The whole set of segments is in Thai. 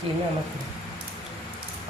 จีนเนี่ยมากิน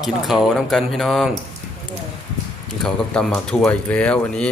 กินเขาวน้ำกันพี่น้อง กินเขาวกับตำหมักถั่วอีกแล้ว วันนี้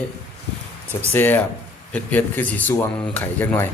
แซ่บๆเผ็ดๆคือสีสวงไข่จักหน่อย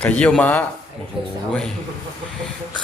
ไข่เยี่ยวม้าโอ้โห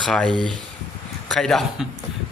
ไข่ไข่ด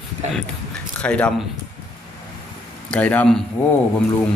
ำไข่ดำไก่ดำโอ้บำรุง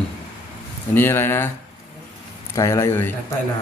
อันนี้อะไรนะ ไก่อะไรเอ่ยแต่ใต้น้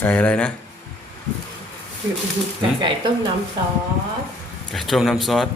ไก่อะไรนะ ไก่ต้มน้ำซอสไก่ต้มน้ำซอส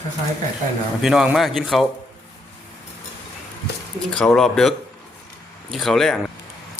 ำคล้ายๆไก่ใต้น้มาพี่น้องมากินเขาวเขาวรอบเด็กกินเขาวแรง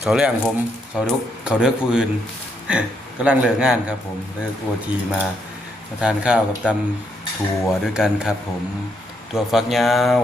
เขาวแรงผมเขาวดึกเขาวเด็กผู้อื่นกำลังเลิกงานครับ ผมเลิกตัวทีมามาทานข้าวกับตำถั่วด้วยกันครับ ผมตัวฟักยาว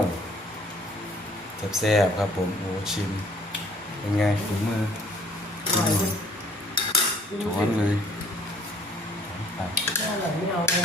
แซ่บๆครับ ผมโอ้ชิม เป็นไงฝีมือช้อนเลย ไปไม่อร่อยไม่เอาเลย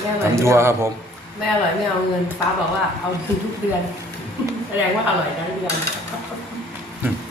ไม่อร่อยตำถั่วครับผมไม่อร่อยไม่เอาเงินฟ้าบอกว่าเอาคืนทุกเดือน แสดงว่าอร่อยทั้งเดือน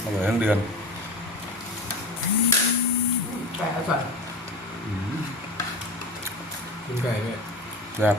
อร่อยทั้งเดือนไก่อร่อยำกินไก่ด้วยแบบ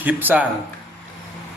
คลิปสร้าง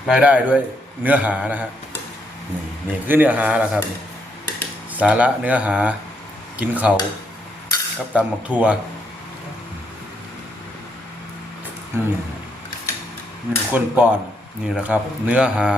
รายได้ด้วยเนื้อหานะฮะนี่นี่คือเนื้อหาแหละครับ สาระเนื้อหากินเขาวกับตำหมักทั่วอืมนี่คนป้อนนี่แหละครับ เนื้อหา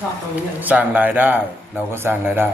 ชอบตรงนี้เลยสร้างรายได้ เราก็สร้างรายได้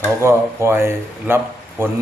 เขาก็พลอยรับผล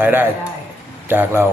รายได้ได้จากเรา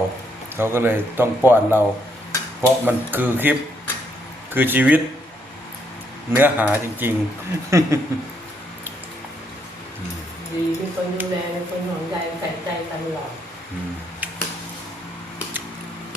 เขาก็เลยต้องป้อนเรา เพราะมันคือคลิปคือชีวิต เนื้อหาจริง ดีเป็นคนดูแลเป็นคนห่วงใยใส่ใจตลอดๆอืม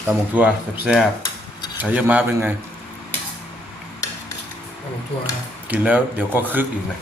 ตำหมกทั่วแซ่บๆไข่เยี่ยวม้าเป็นไงน้ำทั่วนะกินแล้วเดี๋ยวก็คึกอีกเลย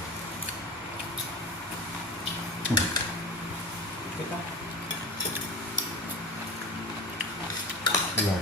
อร่อย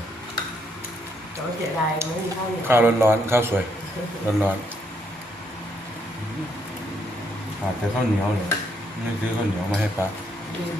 เราเสียดายไม่มีข้าวเหนียวข้าวร้อนๆข้าวสวยร้อนๆ ขาดแต่ข้าวเหนียวเลยไม่ซื้อข้าวเหนียวมาให้ปะอืม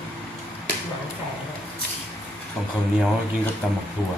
หมาแก่เลยต้องข้าวเหนียวกินกับตำหมักตัว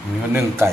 อันนี้ก็นึ่งไก่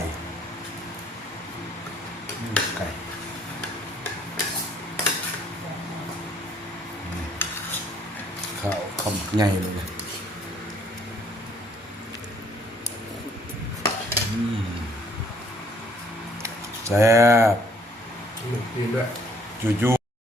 นึ่งไก่อืมข้าวคำใหญ่เลยอืมแซ่บหมูกินด้วยอยู่